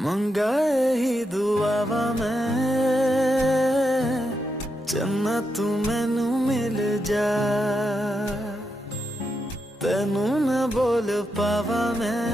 मंगाए ही दुआवा मैं, चन्ना तू मैनू मिल जा। तेनू न बोल पावा मैं,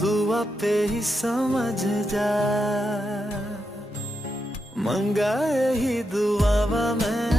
तू आपे ही समझ जा। मंगाए ही दुआवा मैं,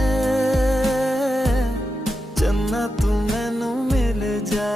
चन्ना तू मैनू मिल जा।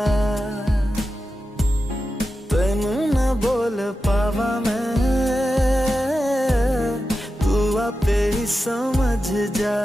समझ जा।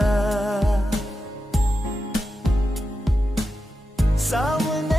सामने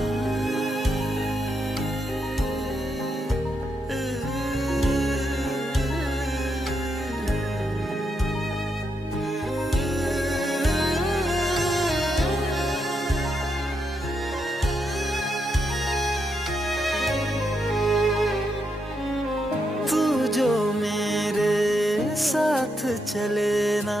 साथ चले ना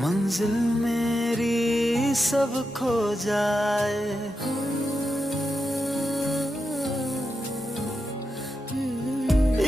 मंजिल मेरी सब खो जाए।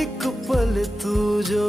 एक पल तू जो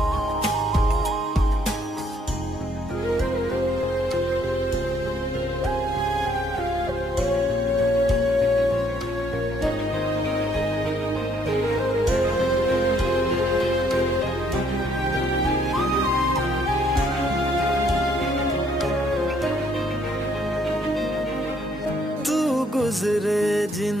गुजरे जिन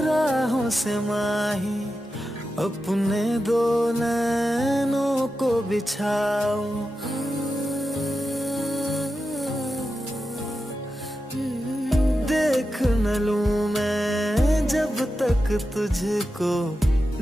राहों से माही, अपने दो नैनों को बिछाओ देख न लूँ मैं जब तक तुझको,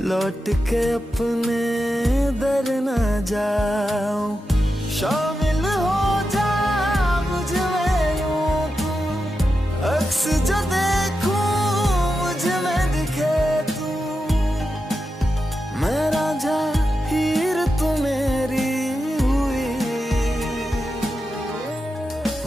लौट के अपने दर न जाऊँ। शामिल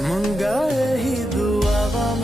मंगा ही दुआवा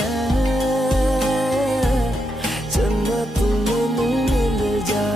मिल जा।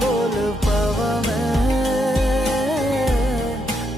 बोल पावा मैं।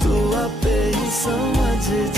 तू आपे समझ जा।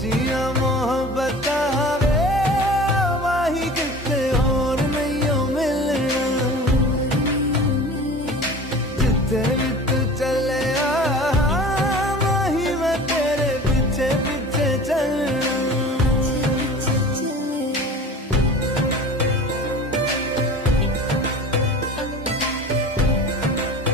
te amo.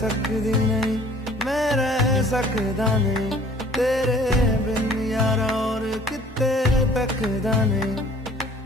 सकदी नहीं, मैं रह सकदा नहीं। तेरे बिन यार और कितने तकदा नहीं।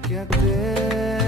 क्या तेरे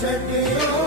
Sevgiye